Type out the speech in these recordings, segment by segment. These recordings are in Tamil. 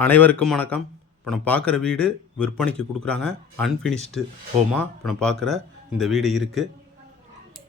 அனைவருக்கும் வணக்கம். இப்போ நம்ம பார்க்குற வீடு விற்பனைக்கு கொடுக்குறாங்க. அன்ஃபினிஷ்டு ஹோமாக இப்போ நம்ம பார்க்குற இந்த வீடு இருக்குது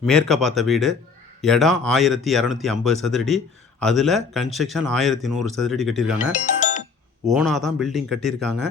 மேற்க பார்த்த வீடு இடம் ஆயிரத்தி இரநூத்தி ஐம்பது சதுரடி. அதில் கன்ஸ்ட்ரக்ஷன் ஆயிரத்தி நூறு சதுரடி கட்டியிருக்காங்க. ஓனாக தான் பில்டிங் கட்டியிருக்காங்க.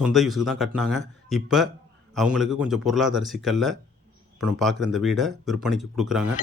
சொந்த யூஸுக்கு தான் கட்டினாங்க. இப்போ அவங்களுக்கு கொஞ்சம் பொருளாதார சிக்கலில் இப்போ நம்ம பார்க்குற இந்த வீடை விற்பனைக்கு கொடுக்குறாங்க.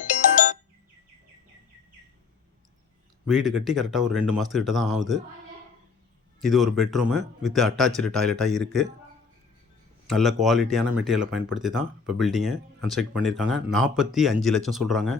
வீடு கட்டி கரெக்டாக ஒரு ரெண்டு மாதத்துக்கிட்ட தான் ஆகுது. இது ஒரு பெட்ரூமு வித் அட்டாச்சு டாய்லெட்டாக இருக்குது நல்ல குவாலிட்டியான மெட்டீரியலை பயன்படுத்தி தான் இப்போ பில்டிங்கை கன்ஸ்ட்ரக்ட் பண்ணியிருக்காங்க நாற்பத்தி அஞ்சு லட்சம் சொல்கிறாங்க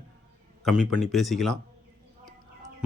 கம்மி பண்ணி பேசிக்கலாம்.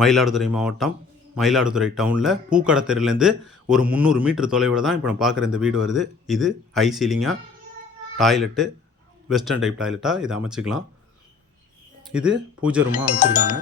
மயிலாடுதுறை மாவட்டம் மயிலாடுதுறை டவுனில் பூக்கடை தெருலேருந்து ஒரு முந்நூறு மீட்டர் தொலைவில் தான் இப்போ நான் பார்க்குற இந்த வீடு வருது. இது ஹை சீலிங்காக டாய்லெட்டு வெஸ்டர்ன் டைப் டாய்லெட்டாக இதை அமைச்சிக்கலாம். இது பூஜை ரூமாக அமைச்சிருக்காங்க.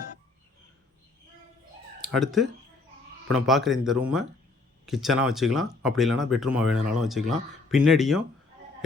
அடுத்து இப்போ நம்ம பார்க்குற இந்த ரூமை கிச்சனாக வச்சுக்கலாம். அப்படி இல்லைன்னா பெட்ரூமாக வேணும்னாலும் வச்சுக்கலாம். பின்னாடியும்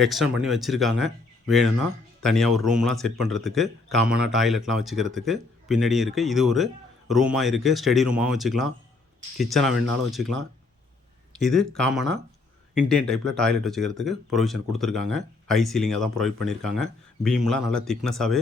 எக்ஸ்டெண்ட் பண்ணி வச்சுருக்காங்க. வேணும்னா தனியாக ஒரு ரூம்லாம் செட் பண்ணுறதுக்கு காமனாக டாய்லெட்லாம் வச்சுக்கிறதுக்கு பின்னாடியும் இருக்குது இது ஒரு ரூமாக இருக்குது ஸ்டடி ரூமாகவும் வச்சுக்கலாம். கிச்சனாக வேணுனாலும் வச்சுக்கலாம். இது காமனாக இண்டியன் டைப்பில் டாய்லெட் வச்சுக்கிறதுக்கு ப்ரொவிஷன் கொடுத்துருக்காங்க. ஹை சீலிங்காக தான் ப்ரொவைட் பண்ணியிருக்காங்க. பீம்லாம் நல்லா திக்னஸாகவே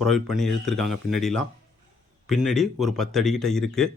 ப்ரொவைட் பண்ணி எடுத்திருக்காங்க பின்னாடிலாம். பின்னாடி ஒரு பத்து அடிக்கிட்ட இருக்குது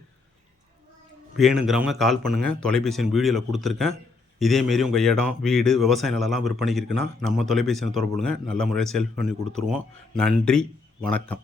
வேணுங்கிறவங்க கால் பண்ணுங்கள் தொலைபேசியின் வீடியோவில் கொடுத்துருக்கேன். இதேமாரி உங்கள் இடம் வீடு விவசாய நிலம்லாம் விற்பனைக்கு இருக்குன்னா நம்ம தொலைபேசியில் தொடர்புடுங்க நல்ல முறையில் செல்ஃப் பண்ணி கொடுத்துருவோம். நன்றி வணக்கம்.